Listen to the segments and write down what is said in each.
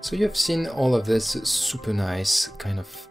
So you have seen all of this super nice kind of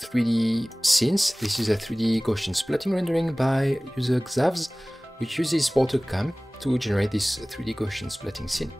3D scenes. This is a 3D Gaussian splatting rendering by user Xavs, which uses AutoCAM to generate this 3D Gaussian splatting scene.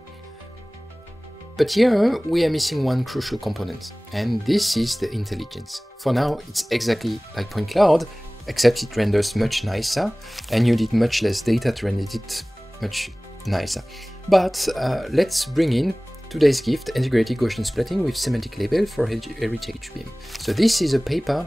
But here we are missing one crucial component, and this is the intelligence. For now, it's exactly like point cloud, except it renders much nicer, and you need much less data to render it much nicer. But uh, let's bring in today's gift, integrated Gaussian splatting with semantic label for heritage BIM. So this is a paper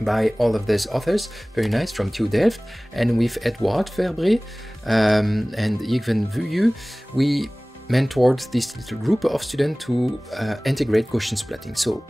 by all of these authors, very nice, from TU Delft, and with Edouard Verbree um, and Yigven Vuyu, we mentored this little group of students to uh, integrate Gaussian splatting. So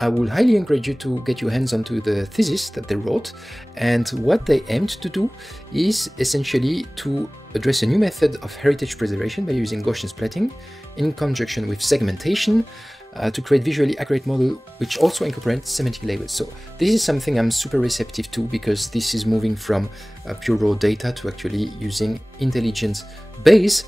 I would highly encourage you to get your hands onto the thesis that they wrote. And what they aimed to do is essentially to address a new method of heritage preservation by using Gaussian splatting in conjunction with segmentation uh, to create visually accurate model which also incorporates semantic labels. So this is something I'm super receptive to because this is moving from uh, pure raw data to actually using intelligence base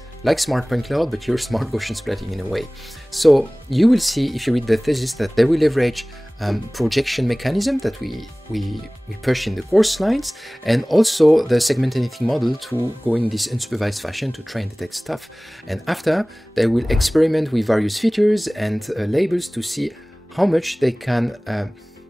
like Smart Point Cloud, but you're Smart Gaussian splatting in a way. So you will see if you read the thesis that they will leverage um, projection mechanism that we, we, we push in the course lines, and also the segment anything model to go in this unsupervised fashion to try and detect stuff. And after, they will experiment with various features and uh, labels to see how much they can uh,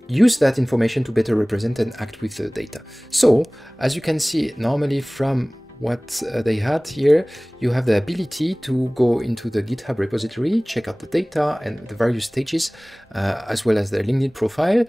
use that information to better represent and act with the data. So, as you can see, normally from what uh, they had here, you have the ability to go into the GitHub repository, check out the data and the various stages, uh, as well as their LinkedIn profile,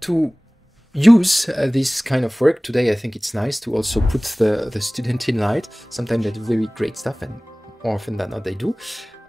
to use uh, this kind of work. Today, I think it's nice to also put the, the student in light. Sometimes they do very great stuff, and more often than not, they do,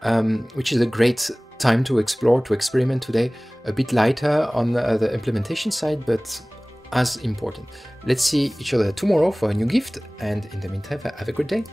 um, which is a great time to explore, to experiment today. A bit lighter on uh, the implementation side, but as important. Let's see each other tomorrow for a new gift, and in the meantime, have a great day.